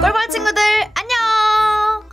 꿀벌 친구들 안녕!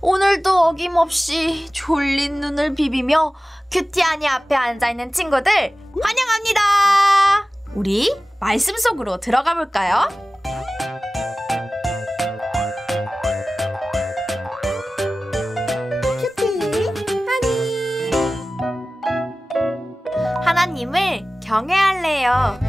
오늘도 어김없이 졸린 눈을 비비며 큐티아니 앞에 앉아있는 친구들 환영합니다! 우리 말씀 속으로 들어가 볼까요? 큐티 하니 하나님을 경외할래요.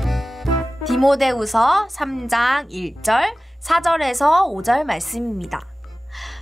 디모데우서 3장 1절, 4절에서 5절 말씀입니다.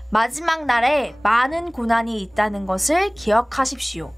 마지막 날에 많은 고난이 있다는 것을 기억하십시오.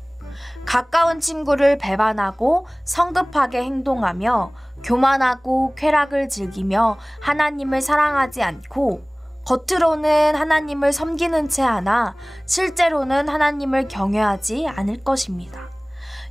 가까운 친구를 배반하고 성급하게 행동하며 교만하고 쾌락을 즐기며 하나님을 사랑하지 않고 겉으로는 하나님을 섬기는 채 하나 실제로는 하나님을 경외하지 않을 것입니다.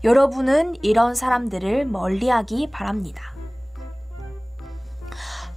여러분은 이런 사람들을 멀리하기 바랍니다.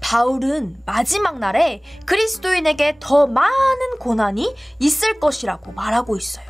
바울은 마지막 날에 그리스도인에게 더 많은 고난이 있을 것이라고 말하고 있어요.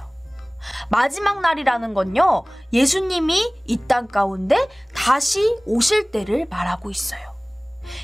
마지막 날이라는 건요, 예수님이 이 땅 가운데 다시 오실 때를 말하고 있어요.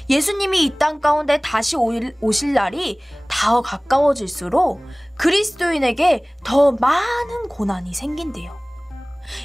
예수님이 이 땅 가운데 다시 오실 날이 더 가까워질수록 그리스도인에게 더 많은 고난이 생긴대요.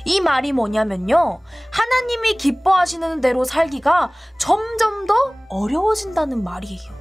이 말이 뭐냐면요. 하나님이 기뻐하시는 대로 살기가 점점 더 어려워진다는 말이에요.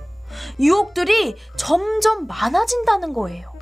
유혹들이 점점 많아진다는 거예요.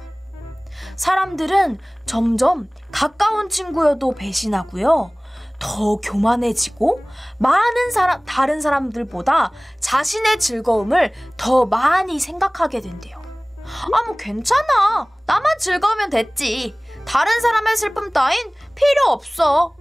사람들은 점점 가까운 친구여도 배신하고요. 더 교만해지고 많은 사람, 다른 사람들보다 자신의 즐거움을 더 많이 생각하게 된대요. 아, 뭐 괜찮아. 나만 즐거우면 됐지. 다른 사람의 슬픔 따윈 필요 없어.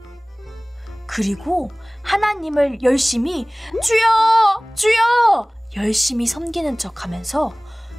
그리고 하나님을 열심히 주여! 주여! 열심히 섬기는 척 하면서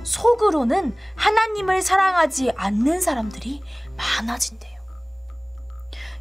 속으로는 하나님을 사랑하지 않는 사람들이 많아진대요.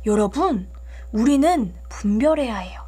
여러분, 우리는 분별해야 해요.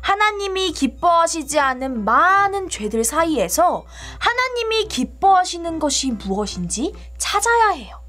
하나님이 기뻐하시지 않은 많은 죄들 사이에서 하나님이 기뻐하시는 것이 무엇인지 찾아야 해요.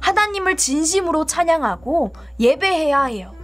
하나님을 진심으로 찬양하고 예배해야 해요.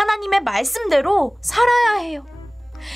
하나님의 말씀대로 살아야 해요.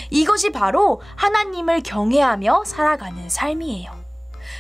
이것이 바로 하나님을 경외하며 살아가는 삶이에요.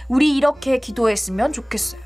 우리 이렇게 기도했으면 좋겠어요.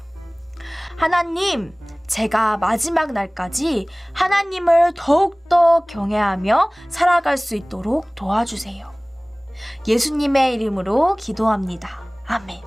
하나님, 제가 마지막 날까지 하나님을 더욱더 경외하며 살아갈 수 있도록 도와주세요. 예수님의 이름으로 기도합니다. 아멘.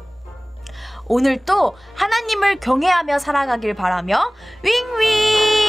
오늘도 하나님을 경외하며 살아가길 바라며 윙윙!